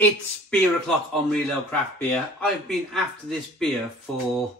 It's beer o'clock on Real Ale Craft Beer. I've been after this beer for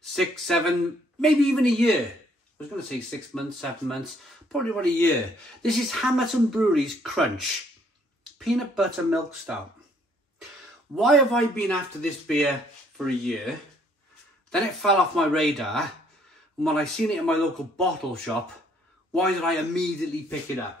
six, seven, maybe even a year. I was going to say six months, seven months, probably about a year. This is Hammerton Brewery's Crunch Peanut Butter Milk Stout. Why have I been after this beer for a year? Then it fell off my radar. And when I seen it in my local bottle shop, why did I immediately pick it up?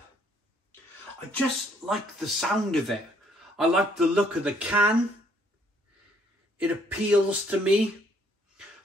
I just like the sound of it. I like the look of the can. It appeals to me.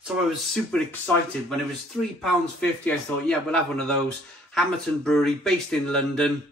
So I was super excited when it was £3.50. I thought, yeah, we'll have one of those. Hammerton Brewery, based in London.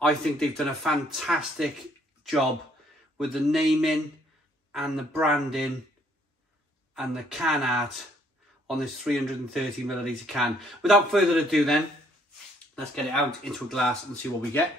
I think they've done a fantastic job with the naming and the branding and the can art on this 330 milliliter can. Without further ado then, let's get it out into a glass and see what we get.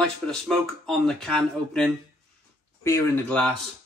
Nice bit of smoke on the can opening. Beer in the glass.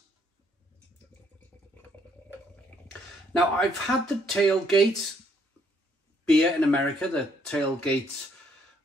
Now, I've had the tailgate beer in America, the tailgate,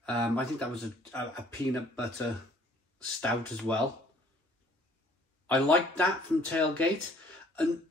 um, I think that was a, a, a peanut butter stout as well. I like that from Tailgate. And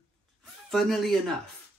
funnily enough,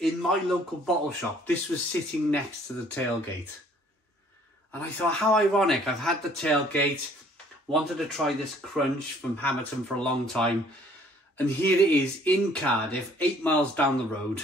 in my local bottle shop, this was sitting next to the Tailgate. And I thought, how ironic. I've had the tailgate, wanted to try this crunch from Hammerton for a long time. And here it is in Cardiff, eight miles down the road.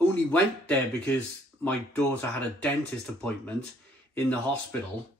Only went there because my daughter had a dentist appointment in the hospital.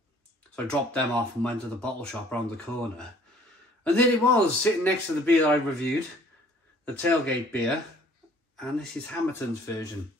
So I dropped them off and went to the bottle shop around the corner. And there it was, sitting next to the beer I reviewed, the tailgate beer. And this is Hammerton's version,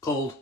called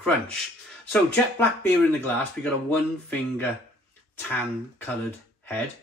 Crunch. So jet black beer in the glass. We got a one finger tan coloured head.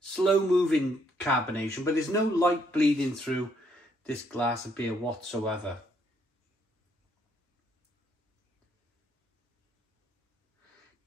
Slow moving carbonation, but there's no light bleeding through this glass of beer whatsoever.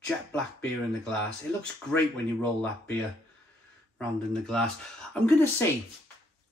Jet black beer in the glass. It looks great when you roll that beer around in the glass. I'm going to say,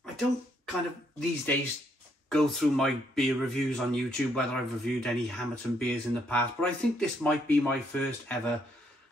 I don't kind of these days go through my beer reviews on YouTube, whether I've reviewed any Hammerton beers in the past, but I think this might be my first ever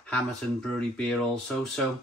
Hammerton Brewery beer also, so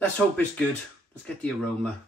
let's hope it's good. Let's get the aroma.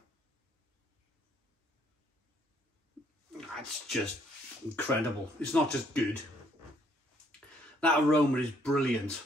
That's just incredible. It's not just good. That aroma is brilliant.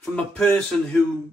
From a person who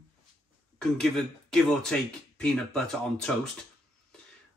can give a give or take peanut butter on toast,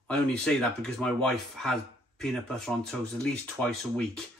I only say that because my wife has peanut butter on toast at least twice a week.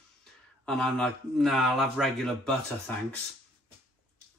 And I'm like, nah, I'll have regular butter, thanks.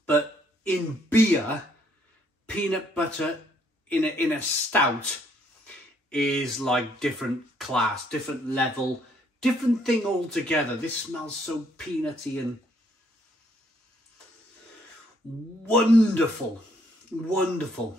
But in beer, peanut butter in a, in a stout is like different class, different level, different thing altogether. This smells so peanutty and wonderful, wonderful.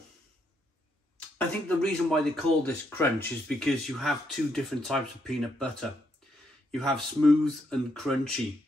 I think the reason why they call this crunch is because you have two different types of peanut butter. You have smooth and crunchy.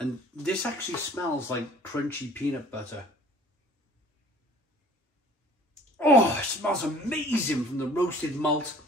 And this actually smells like crunchy peanut butter. Oh, it smells amazing from the roasted malt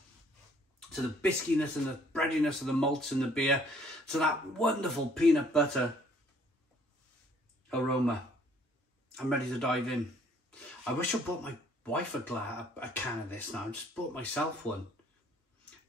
to the biscuiness and the breadiness of the malts in the beer to that wonderful peanut butter aroma. I'm ready to dive in. I wish I brought my wife a, gla a, can of this now. I just bought myself one.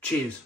Cheers.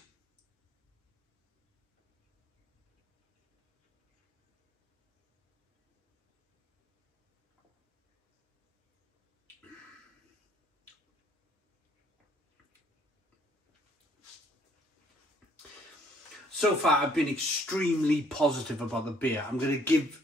So far, I've been extremely positive about the beer. I'm going to give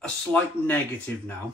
a slight negative now.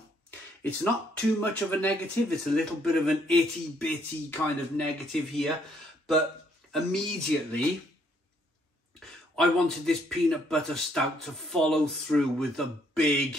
It's not too much of a negative. It's a little bit of an itty bitty kind of negative here. But immediately, I wanted this peanut butter stout to follow through with a big,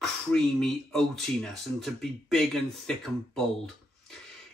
creamy oatiness and to be big and thick and bold.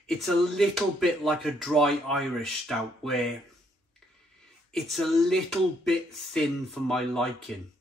It's a little bit like a dry Irish stout where it's a little bit thin for my liking.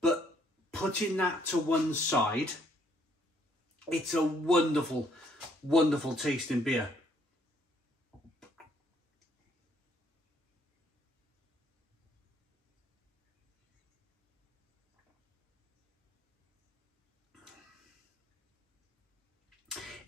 But putting that to one side, it's a wonderful, wonderful tasting beer.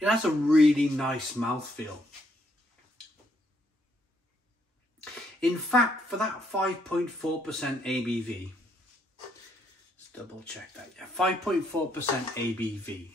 It has a really nice mouthfeel. In fact, for that 5.4% ABV, let's double check that. Yeah, 5.4% ABV.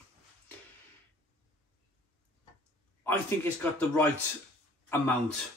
I think it's got the right amount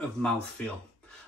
of mouthfeel.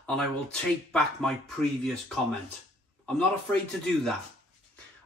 And I will take back my previous comment. I'm not afraid to do that.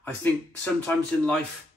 I think sometimes in life,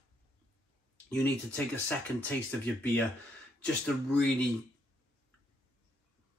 you need to take a second taste of your beer just to really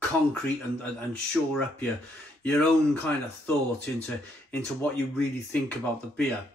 concrete and, and, and shore up your your own kind of thought into into what you really think about the beer.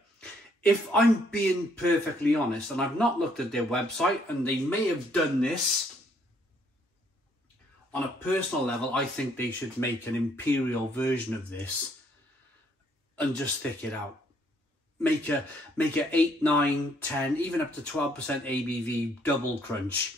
If I'm being perfectly honest, and I've not looked at their website, and they may have done this on a personal level, I think they should make an imperial version of this and just stick it out. Make a make a 8 9 10 even up to 12% abv double crunch.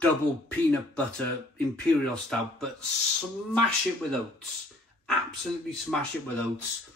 Double peanut butter imperial stout but smash it with oats. Absolutely smash it with oats.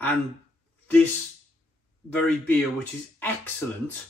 And this very beer which is excellent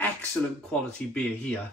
excellent quality beer here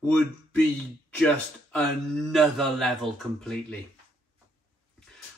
would be just another level completely.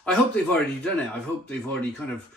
I hope they've already done it. I hope they've already kind of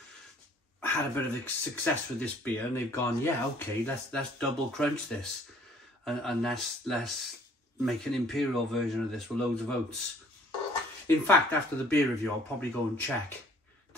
had a bit of success with this beer and they've gone, yeah, okay, let's let's double crunch this and, and let's let's make an imperial version of this with loads of oats. In fact, after the beer review, I'll probably go and check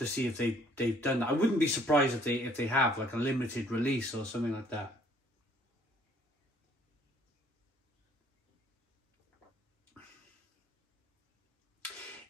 to see if they they've done that. I wouldn't be surprised if they if they have like a limited release or something like that.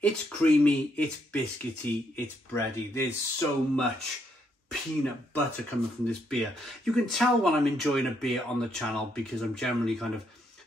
It's creamy, it's biscuity, it's bready. There's so much peanut butter coming from this beer. You can tell when I'm enjoying a beer on the channel because I'm generally kind of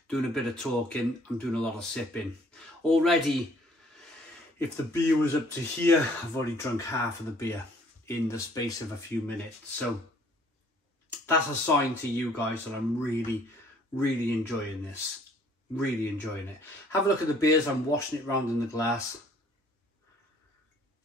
doing a bit of talking, I'm doing a lot of sipping. Already, if the beer was up to here, I've already drunk half of the beer in the space of a few minutes. So that's a sign to you guys that I'm really, really enjoying this. Really enjoying it. Have a look at the beers. I'm washing it round in the glass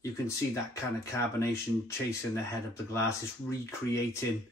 you can see that kind of carbonation chasing the head of the glass. It's recreating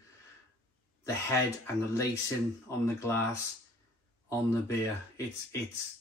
the head and the lacing on the glass on the beer. It's, it's,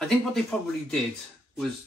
I think what they probably did was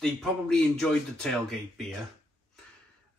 they probably enjoyed the tailgate beer,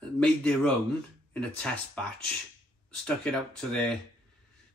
made their own in a test batch, stuck it out to their,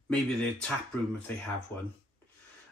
maybe their tap room if they have one,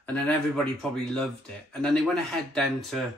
and then everybody probably loved it. And then they went ahead then to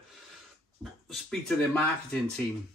speak to their marketing team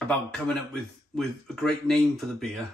about coming up with, with a great name for the beer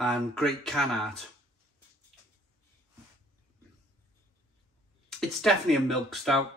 and great can art. It's definitely a milk stout.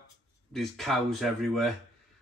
There's cows everywhere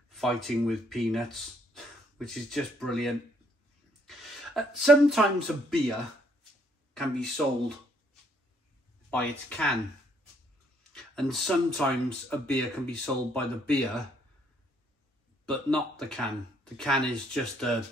fighting with peanuts, which is just brilliant. Uh, sometimes a beer can be sold by its can and sometimes a beer can be sold by the beer, but not the can. The can is just a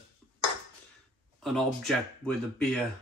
an object where the beer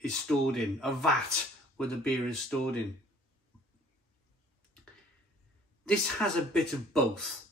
is stored in, a vat where the beer is stored in. This has a bit of both.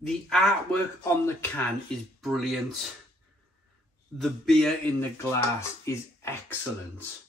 The artwork on the can is brilliant. The beer in the glass is excellent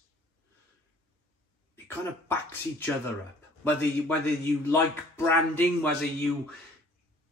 It kind of backs each other up. Whether you, whether you like branding, whether you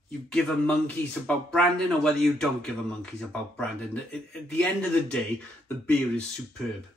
you give a monkeys about branding or whether you don't give a monkeys about branding. At the end of the day, the beer is superb.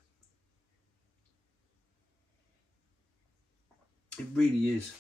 It really is.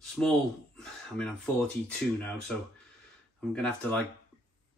Small, I mean, I'm 42 now, so I'm going to have to like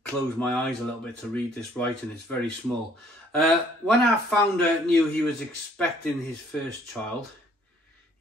close my eyes a little bit to read this writing. It's very small. Uh, when our founder knew he was expecting his first child,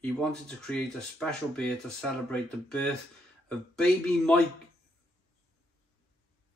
he wanted to create a special beer to celebrate the birth of baby Mike,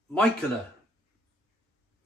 Michaela,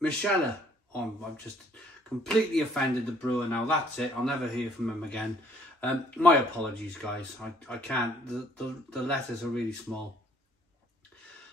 Michelle. Oh, I'm just completely offended the brewer now. That's it. I'll never hear from him again. Um, my apologies, guys. I, I can't. The, the, the letters are really small.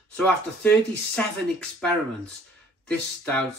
So after 37 experiments, this stout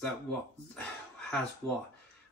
that what has what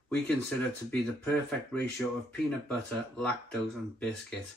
we consider to be the perfect ratio of peanut butter, lactose and biscuit.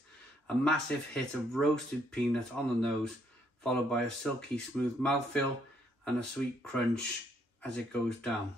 A massive hit of roasted peanut on the nose, followed by a silky smooth mouthfeel and a sweet crunch as it goes down.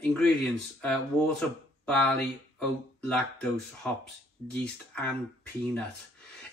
Ingredients, uh, water, barley, oat, lactose, hops, yeast and peanut.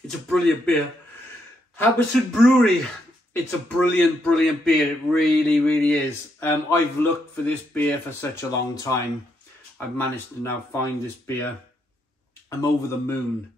It's a brilliant beer. Hammerton Brewery. It's a brilliant, brilliant beer. It really, really is. Um, I've looked for this beer for such a long time. I've managed to now find this beer. I'm over the moon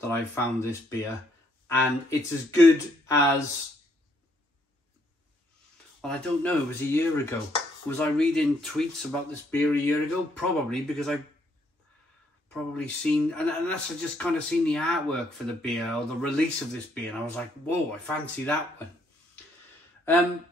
that I found this beer. And it's as good as... Well, I don't know. It was a year ago. Was I reading tweets about this beer a year ago? Probably, because I probably seen, and unless I just kind of seen the artwork for the beer or the release of this beer, and I was like, whoa, I fancy that one. Um,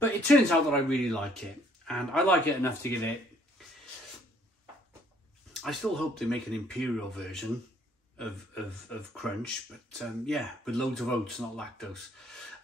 but it turns out that I really like it, and I like it enough to get it. I still hope they make an imperial version of of, of Crunch, but um, yeah, with loads of oats, not lactose.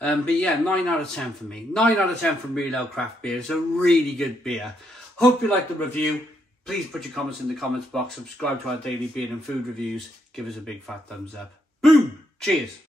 Um, but yeah, 9 out of 10 for me. 9 out of 10 from Real Ale Craft Beer. It's a really good beer. Hope you like the review. Please put your comments in the comments box. Subscribe to our daily beer and food reviews. Give us a big fat thumbs up. Boom! Cheers!